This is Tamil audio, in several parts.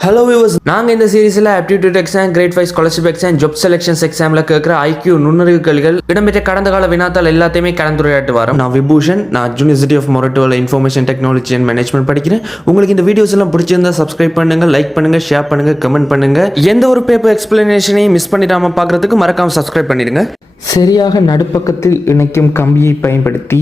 ஹலோ வியூவர்ஸ் நாங்கள் இந்த சீரிஸில் aptitude exam grade five scholarship exam job selections எக்ஸாமில் கேட்குற ஐக்யூ நுண்ணறிவு கேள்விகள் இடம்பெற்ற கடந்த கால வினாத்தால் எல்லாத்தையுமே கலந்துரையாட்டு வரோம். நான் விபூஷன். நான் யூனிவர்சிட்டி ஆஃப் மொரட்டோவில் இன்ஃபர்மேஷன் டெக்னாலஜி அண்ட் மேனேஜ்மெண்ட் படிக்கிறேன். உங்களுக்கு இந்த வீடியோஸ் எல்லாம் பிடிச்சிருந்தா சப்ஸ்கிரைப் பண்ணுங்க லைக் பண்ணுங்க ஷேர் பண்ணுங்க கமெண்ட் பண்ணுங்க. எந்த ஒரு பேப்பர் எக்ஸ்பிளனேஷனையும் மிஸ் பண்ணிடாம பார்க்கறதுக்கு மறக்காம சப்ஸ்கிரைப் பண்ணிடுங்க. சரியாக நடுப்பக்கத்தில் இணைக்கும் கம்பியை பயன்படுத்தி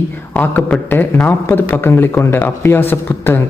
ஆக்கப்பட்ட நாற்பது பக்கங்களை கொண்ட அப்பியாச புத்தக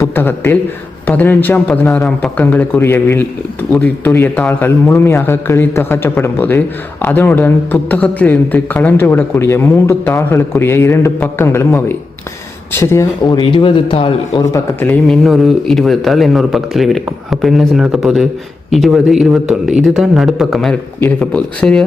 புத்தகத்தில் பதினஞ்சாம் பதினாறாம் பக்கங்களுக்குரிய வில் உரி- துரிய தாள்கள் முழுமையாக கிழித்து அகற்றப்படும் போது அதனுடன் புத்தகத்திலிருந்து கலன்றுவிடக்கூடிய மூன்று தாள்களுக்குரிய இரண்டு பக்கங்களும் அவை. சரியா? ஒரு இருபது தாள் ஒரு பக்கத்திலேயும் இன்னொரு இருபது தாள் இன்னொரு பக்கத்திலேயும் இருக்கும். அப்போ என்ன நடக்க போகுது? இருபது இருபத்தொன்று. இதுதான் நடுப்பக்கமாக இருக் இருக்க போகுது. சரியா?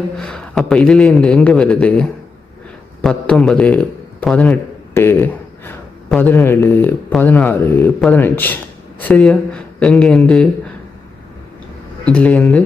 அப்போ இதுலேருந்து எங்கே வருது? பத்தொன்பது பதினெட்டு பதினேழு பதினாறு பதினஞ்சு. சரியா? எங்கேருந்து இதுலேருந்து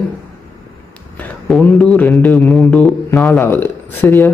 ஒன்று ரெண்டு மூன்று நாலாவது. சரியா?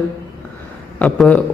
அப்போ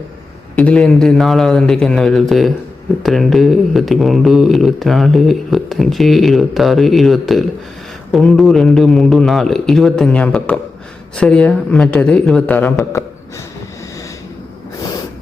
இதுலேருந்து நாலாவது அன்றைக்கு என்ன வருது? இருபத்தி ரெண்டு இருபத்தி மூன்று இருபத்தி நாலு இருபத்தஞ்சி இருபத்தாறு இருபத்தேழு. ஒன்று ரெண்டு மூன்று நாலு. இருபத்தஞ்சாம் பக்கம். சரியா? மற்றது இருபத்தாறாம் பக்கம்.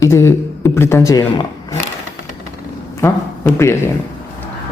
இது இப்படித்தான் செய்யணுமா? ஆ? இப்படியா செய்யணும்?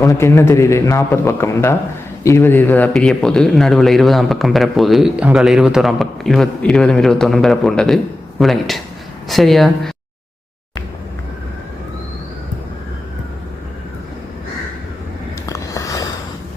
உனக்கு என்ன தெரியுது? நாற்பது பக்கம்டா இருபது இருபதா பிரிய போது நடுவில் இருபதாம் பக்கம் பெறப்போகுது. அங்கால இருபத்தோராம் பக் இருபத் இருபதும் இருபத்தொன்னும் பெறப்போன்றது விளங்கிட்டு. சரியா?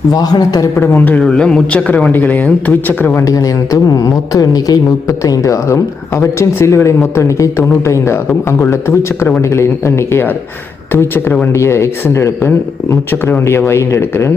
வாகன தரிப்பிடம் ஒன்றில் உள்ள முச்சக்கர வண்டிகளிலிருந்து துவிச்சக்கர வண்டிகளிலிருந்து மொத்த எண்ணிக்கை முப்பத்தைந்து ஆகும். அவற்றின் சில்லுகளின் மொத்த எண்ணிக்கை தொண்ணூற்றைந்து ஆகும். அங்குள்ள துவிச்சக்கர வண்டிகளின் எண்ணிக்கை ஆறு. துவிச்சக்கர வண்டியை எக்ஸ் என்று எடுப்பேன் முச்சக்கர வண்டியை Y என்று எடுக்கிறேன்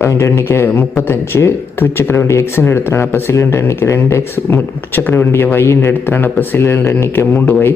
അതിൻ്റെ എണ്ണിക്ക് മുപ്പത്തഞ്ച് തുച്ചക്ര വണ്ടി എക്സിൻ്റെ എടുത്തിട്ടാണ് അപ്പോൾ സിലിണ്ടർ എണ്ണിക്ക് രണ്ട് എക്സ് മുച്ചക്ര വണ്ടി വൈൻ്റെ എടുത്തിട്ടാണ് അപ്പോൾ സിലിണ്ടർ എണ്ണിക്ക് മൂന്ന് വൈ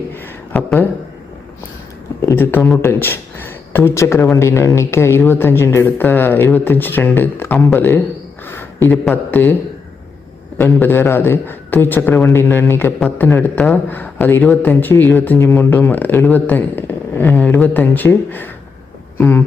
അപ്പോൾ இது தொண்ணூத்தஞ்சு துவிச்சக்கர வண்டியின் எண்ணிக்கை இருபத்தஞ்சுன்னு எடுத்தால் இருபத்தஞ்சி ரெண்டு ஐம்பது இது பத்து எண்பது வராது துவிச்சக்கர வண்டியின் எண்ணிக்கை பத்துன்னு எடுத்தால் அது இருபத்தஞ்சி இருபத்தஞ்சி மூன்று எழுபத்தஞ்சு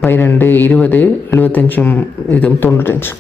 பன்னிரெண்டு இருபது எழுபத்தஞ்சி இது தொண்ணூத்தஞ்சு.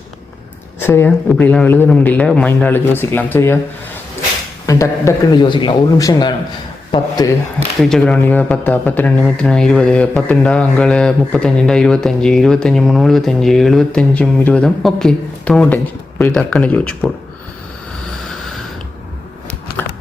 சரியா? இப்படிலாம் எழுத முடியல மைண்டால் யோசிக்கலாம். சரியா? டக் டக்குன்னு யோசிக்கலாம். ஒரு நிமிஷம் காணும் பத்து ஃபியூச்சர் வண்டிகள் பத்தா? பத்து ரெண்டு இருபத்தி இருபது. பத்துண்டா? அங்கே முப்பத்தஞ்சுண்டா? இருபத்தஞ்சி. இருபத்தஞ்சி மூணு எழுபத்தஞ்சி எழுபத்தஞ்சும் இருபதும். ஓகே தொண்ணூத்தஞ்சு. இப்படி டக்குன்னு யோசிச்சு போடும்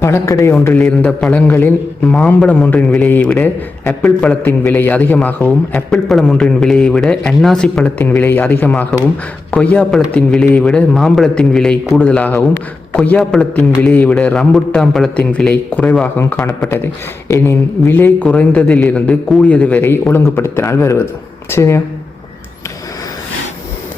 பழக்கடை ஒன்றில் இருந்த பழங்களின் மாம்பழம் ஒன்றின் விலையை விட ஆப்பிள் பழத்தின் விலை அதிகமாகவும் ஆப்பிள் பழம் ஒன்றின் விலையை விட அன்னாசி பழத்தின் விலை அதிகமாகவும் கொய்யா பழத்தின் விலையை விட மாம்பழத்தின் விலை கூடுதலாகவும் கொய்யா பழத்தின் விலையை விட ரம்புட்டான் பழத்தின் விலை குறைவாகவும் காணப்பட்டது. எனின் விலை குறைந்ததிலிருந்து கூடியது வரை ஒழுங்குபடுத்தினால் வருவது. சரியா?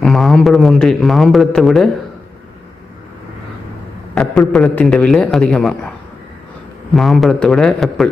மாம்பழம் ஒன்றின் மாம்பழத்தை விட ஆப்பிள் பழத்தின் விலை அதிகமாக மாம்பழத்தை விட ஆப்பிள்.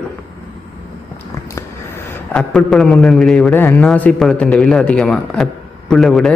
ஆப்பிள் பழம் ஒன்றின் விலையை விட அன்னாசி பழத்தின் விலை அதிகமாக ஆப்பிளை விட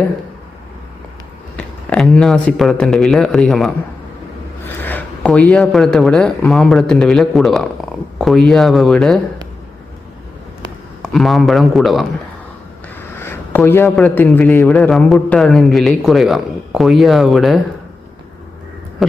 அன்னாசி பழத்தின் விலை அதிகமாக கொய்யா பழத்தை விட மாம்பழத்தின் விலை கூடவாம் கொய்யாவை விட மாம்பழம் கூடவாம் கொய்யா பழத்தின் விலையை விட ரம்புட்டானின் விலை குறைவாம் கொய்யாவை விட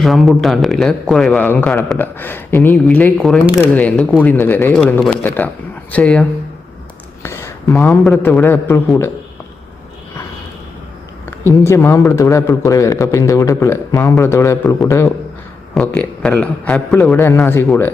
ரம்புட்டான் விலை குறைவாகவும் காணப்பட்டான். இனி விலை குறைந்ததுலேருந்து கூடிந்த வரை ஒழுங்குபடுத்தட்டான் சரியா? மாம்பழத்தை விட ஆப்பிள் கூட. இங்கே மாம்பழத்தை விட ஆப்பிள் குறைவாக இருக்குது அப்போ இந்த விடப்பில் மாம்பழத்தை விட ஆப்பிள் கூட ஓகே வரலாம் ஆப்பிளை விட அன்னாசி கூட.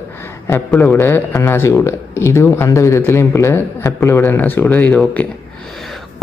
ஆப்பிளை விட அன்னாசி கூட. இதுவும் அந்த விதத்துலேயும் பிள்ளை ஆப்பிளை விட அன்னாசி கூட இது ஓகே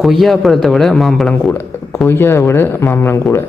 கொய்யா பழத்தை விட மாம்பழம் கூட. கொய்யாவை விட மாம்பழம் கூட.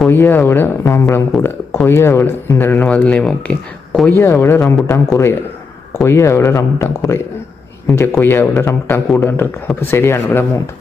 கொய்யா விட மாம்பழம் கூட. கொய்யா விட இந்த ரெண்டு அதுலேயும் ஓகே. கொய்யா விட ரம்புட்டான் குறைய கொய்யா விட ரம்புட்டான் குறைய இங்கே கொய்யா விட ரம்புட்டான் கூடன்றிருக்கு அப்போ சரியான விட மூன்று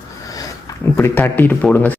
இப்படி தட்டிட்டு போடுங்க.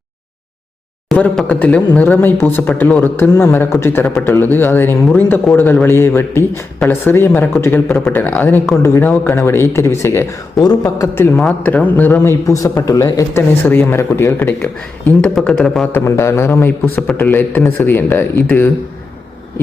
ஒவ்வொரு பக்கத்திலும் நிறமை பூசப்பட்டுள்ள ஒரு திண்ம மரக்குற்றி தரப்பட்டுள்ளது. அதனை முறிந்த கோடுகள் வழியை வெட்டி பல சிறிய மரக்குற்றிகள் பெறப்பட்டன. அதனை கொண்டு வினாவுக்கான விடையை தெரிவு செய்க. ஒரு பக்கத்தில் மாத்திரம் நிறமை பூசப்பட்டுள்ள எத்தனை சிறிய மரக்குட்டிகள் கிடைக்கும்? இந்த பக்கத்தில் பார்த்தோம்டா நிறமை பூசப்பட்டுள்ள எத்தனை சிறியண்டா? இது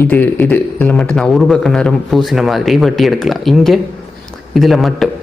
இது இது. இதில் மட்டும் நான் ஒரு பக்கம் நிறம் பூசின மாதிரி வெட்டி எடுக்கலாம். இங்கே இதில் மட்டும்.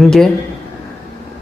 இங்கே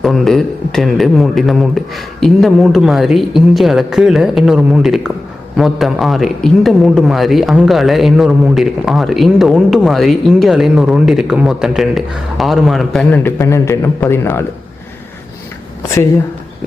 ஒன்று ரெண்டு மூன்று இந்த மூன்று. இந்த மூன்று மாதிரி இந்தியாவில் கீழே இன்னொரு மூன்று இருக்கும். மொத்தம் ஆறு. இந்த மூன்று மாதிரி அங்கால இன்னொரு மூன்று இருக்கும். ஆறு. இந்த ஒன்று மாதிரி இந்தியாவில் இன்னொரு ஒன்று இருக்கும். மொத்தம் ரெண்டு. ஆறு மாதம் பன்னெண்டு. பன்னெண்டு ரெண்டும் பதினாலு. சரியா?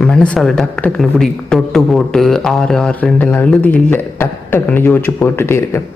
மனசால டக் டக்குன்னு இப்படி தொட்டு போட்டு ஆறு ஆறு ரெண்டு எழுதி இல்லை. டக் டக்குன்னு யோசிச்சு போட்டுட்டே இருக்கேன்.